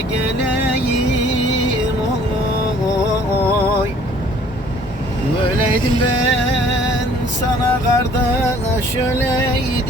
geleyim oy. Öyleydim ben sana kardeş öyleydim.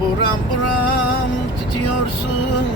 Buram buram tutuyorsun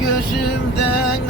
gözümden.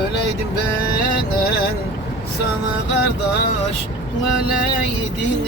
Öyleydim ben sana kardeş öyleydim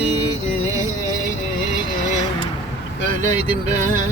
Öyleydim ben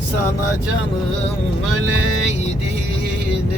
sana canım öyleydim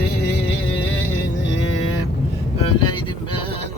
Öyleydim ben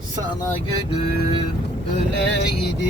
sana gönlüm öyleydim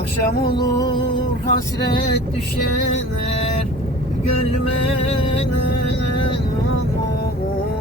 Akşam olur hasret düşer gönlüme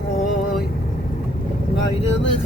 oy Ayrılık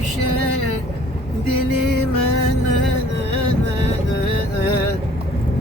düşer dilime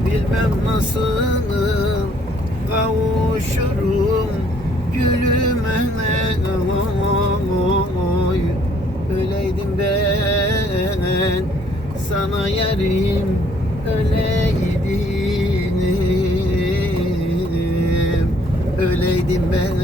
Bilmem nasıl kavuşurum gülüme oy Öyleydim ben sana yarim öyleydim Öyleydim ben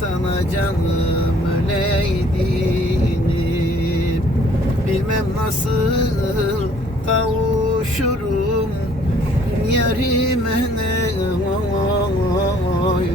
sana canım öyleydim Bilmem nasıl kavuşurum yarime oy.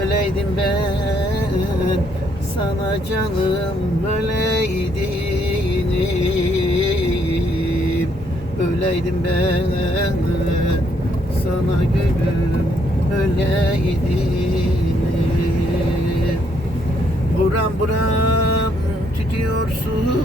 Öyleydim ben sana canım öyleydim Öyleydim ben sana gülüm öyleydim Buram tütüyorsun.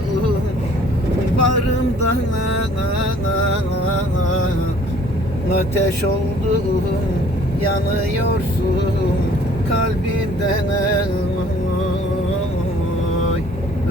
Bağrımdan Ateş oldum yanıyorsun. Kalbimden Oy,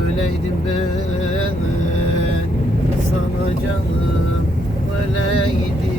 Öyleydim ben sana canım öyleydim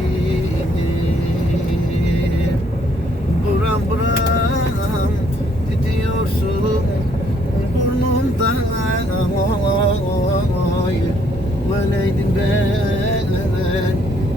Öyleydim ben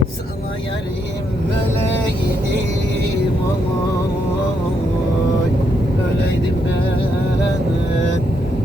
sana yarim öyleydim oy Öyleydim ben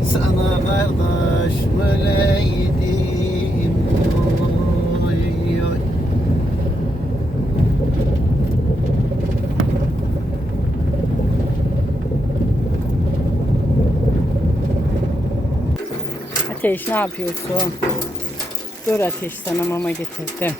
sana kardeş öyleydim oy, oy. Ateş ne yapıyorsun? Dur Ateş sana mama getirdim.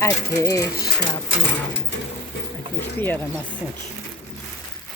Ateş yapma. Ateş bir yaramazsın ki.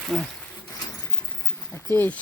Hah. Ateş.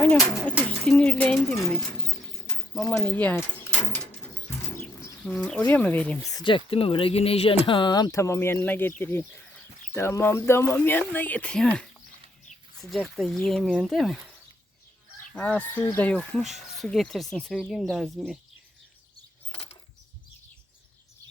Ana ateş sinirlendin mi? Mamanı ye hadi. Hmm, oraya mı vereyim? Sıcak değil mi? Bura güneş anam. Tamam yanına getireyim. Tamam tamam yanına getireyim. Sıcakta yiyemiyorsun değil mi? Aa suyu da yokmuş. Su getirsin söyleyeyim de Azmi.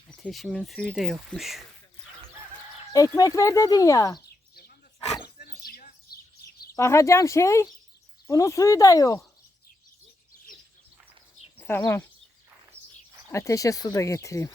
Ateşimin suyu da yokmuş. Ekmek ver dedin ya. Bakacağım şey. Bunun suyu da yok. Tamam. Ateşe su da getireyim.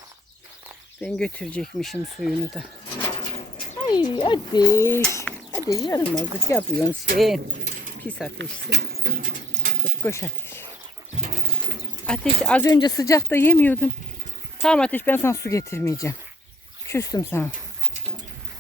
Ben götürecekmişim suyunu da. Ay ateş. Ateş yaramazlık yapıyorsun sen. Pis ateşsin. Koş ateş. Ateş az önce sıcakta yemiyordun. Tamam ateş ben sana su getirmeyeceğim. Küstüm sana.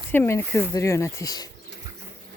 Sen beni kızdırıyorsun ateş.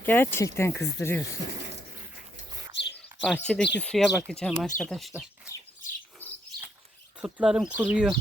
Gerçekten kızdırıyorsun. Bahçedeki suya bakacağım arkadaşlar. Tutlarım kuruyor.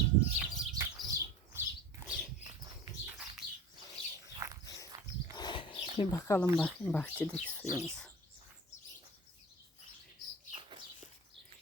Bir bakalım bakayım bahçedeki suyumuz.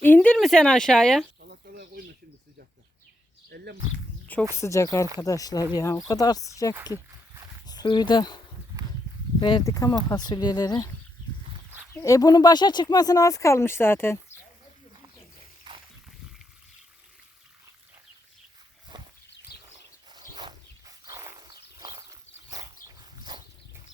İndir mi sen aşağıya? Salatalığa koyma şimdi sıcakta. Ellem Çok sıcak arkadaşlar ya. O kadar sıcak ki. Suyu da verdik ama fasulyelere. E bunun başa çıkmasına az kalmış zaten.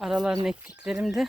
Aralarını ektiklerim de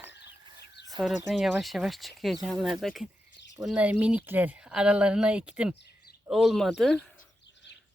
sonradan yavaş yavaş çıkıyor canlar. Bakın bunlar minikler. Aralarına ektim. Olmadı.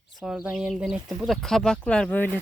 Sonradan yeniden ektim. Bu da kabaklar böyle.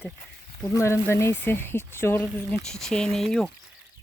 Bunların da neyse hiç doğru düzgün çiçeği yok.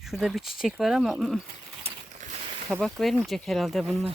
Şurada bir çiçek var ama ı-ı, kabak vermeyecek herhalde bunlar.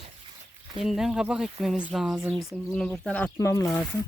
Yeniden kabak ekmemiz lazım bizim. Bunu buradan atmam lazım.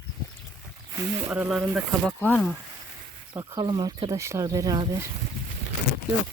Bilmiyorum aralarında kabak var mı? Bakalım arkadaşlar beraber. Yok.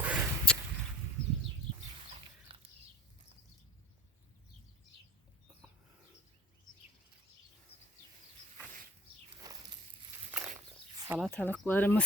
Salatalıklarımız.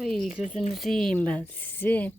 Ay gözünüzü yiyeyim ben sizin.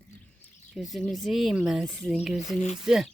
Gözünüzü yiyeyim ben sizin gözünüzü.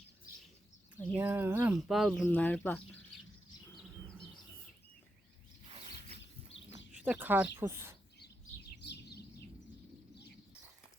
Anam bal bunlar bal. Şu da karpuz.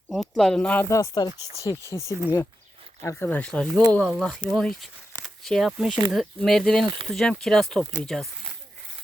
Otların ardı astarı çiçeği kesilmiyor. Arkadaşlar yol Allah yol hiç şey yapmış. Şimdi merdiveni tutacağım kiraz toplayacağız.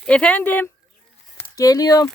Efendim geliyorum.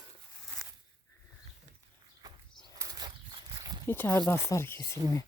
Hiç ardı astarı kesilmiyor.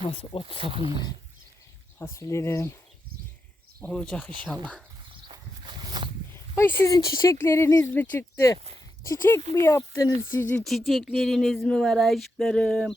Nasıl ot sabunlu. Fasulyelerim olacak inşallah. Ay sizin çiçekleriniz mi çıktı? Çiçek mi yaptınız sizin? Çiçekleriniz mi var aşklarım?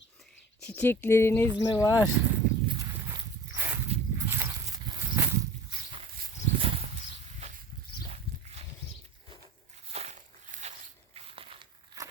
Çiçekleriniz mi var?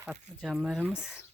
Patlıcanlarımız.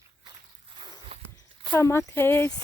Domates.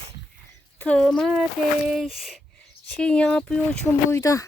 Domates. Şey yapıyorsun burada.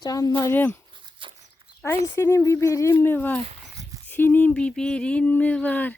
Canlarım. Ay senin biberin mi var? Senin biberin mi var?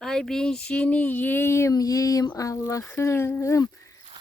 Ay ben seni yiyeyim yiyeyim Allah'ım.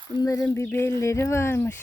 Bunların biberleri varmış.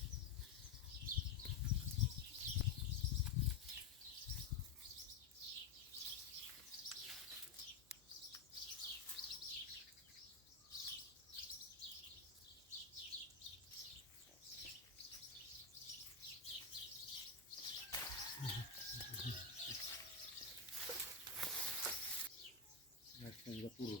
De kurur.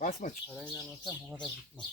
Basma. Parayla alsam bu kadar tutmaz.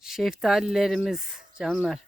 Şeftalilerimiz canlar.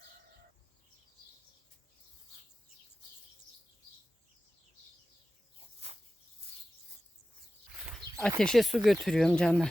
Ateşe su götürüyorum canlar.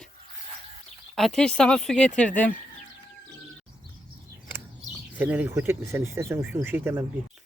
Ateş sana su getirdim. Sen elini kötü etme. Sen istersen uçtuğun şey demem bir.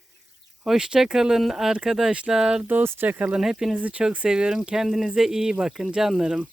Hoşça kalın arkadaşlar, dostça kalın. Hepinizi çok seviyorum. Kendinize iyi bakın canlarım.